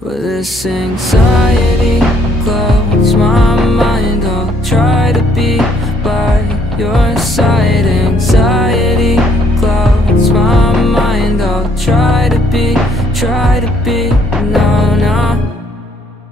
But this anxiety clouds my mind. I'll try to be by your side. Anxiety clouds my mind. I'll try to be, try to be now.